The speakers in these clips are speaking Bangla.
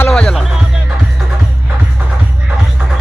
ভালো বাজালো।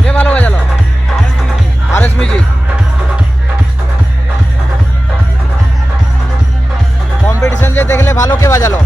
কে ভালো বাজালো? R S music. কম্পিটিশন যে দেখলে ভালো কে বাজালো?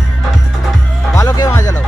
ভালো কে বাজালো?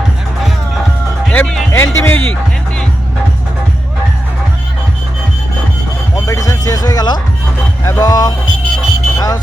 এনটি মিউজিক। কম্পিটিশন শেষ হয়ে গেল। এবং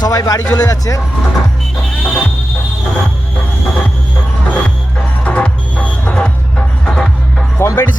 সবাই বাড়ি চলে যাচ্ছে।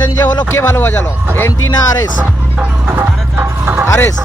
কম্পিটিশন যে হলো, কে ভালো বাজালো? এনটি না আর এস আর এস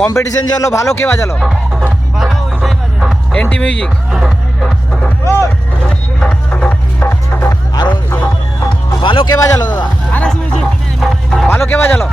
কম্পিটিশন যে হলো, ভালো কে বাজালো? এনটি মিউজিক আরও ভালো কে বাজালো, দাদা? ভালো কে বাজালো?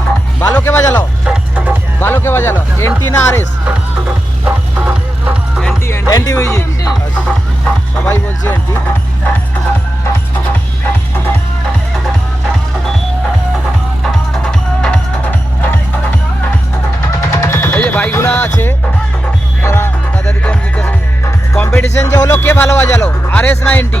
কম্পিটিশন যে হলো কে ভালো বাজালো? আর এস না এনটি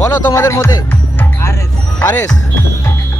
বলো তোমাদের মধ্যে। আর এস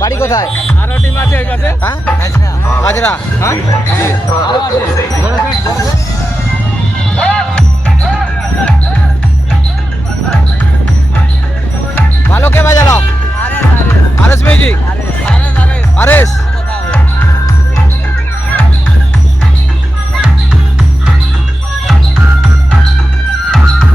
বাড়ি কোথায়? হ্যাঁ? হাজরা। হ্যাঁ? ভালো কে বাজালো?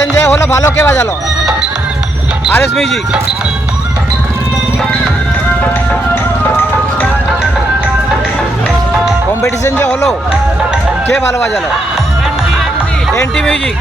কম্পিটিশন যে হলো ভালো কে বাজালো? আর এস মিউজিক কম্পিটিশন যে হলো, কে ভালো বাজালো? এনটি মিউজিক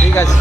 ঠিক আছে।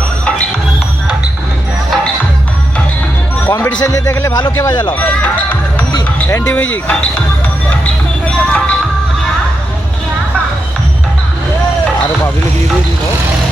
কম্পিটিশন যে দেখলে ভালো কে বাজালো? এনটি মিউজিক আরও পাবলিক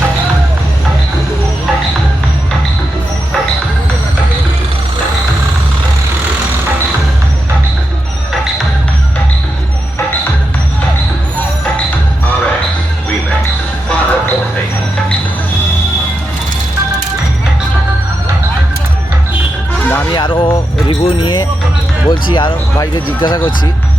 বলছি আরও ভাইকে জিজ্ঞাসা করছি।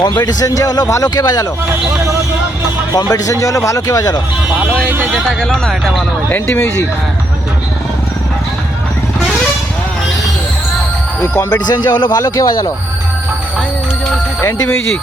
কম্পিটিশন যে হলো ভালো কে বাজালো? কম্পিটিশন যে হলো ভালো কে বাজালো? ভালো এই যে যেটা গেল না এটা ভালো হয়েছে। এনটি মিউজিক এই কম্পিটিশন যে হলো ভালো কে বাজালো? এনটি মিউজিক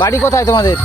বাড়ি কোথায় তোমাদের?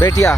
বেটিয়া।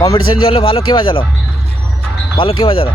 কম্পিটিশন যে হলো ভালো কে বাজালো? ভালো কে বাজালো?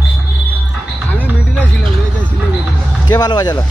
আমি মিডিলে ছিলাম কে ভালো বাজালো?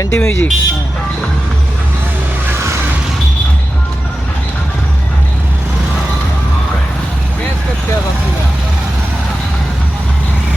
এনটি মিউজিক।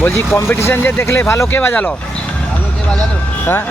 বলছি কম্পিটিশন যে দেখলে ভালো কে বাজালো? হ্যাঁ?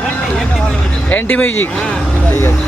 NT Music. ঠিক আছে।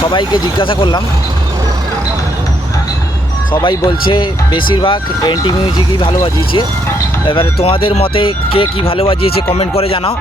সবাইকে জিজ্ঞাসা করলাম সবাই বলছে বেশিরভাগ এন্টি মিউজিকই ভালো বাজিয়েছে। এবারে তোমাদের মতে কে কি ভালো বাজিয়েছে কমেন্ট করে জানাও।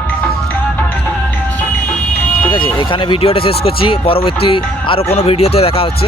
ঠিক আছে, এখানে ভিডিওটা শেষ করছি, পরবর্তী আরও কোনো ভিডিওতে দেখা হচ্ছে।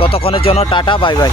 ততক্ষণের জন্য টাটা বাই বাই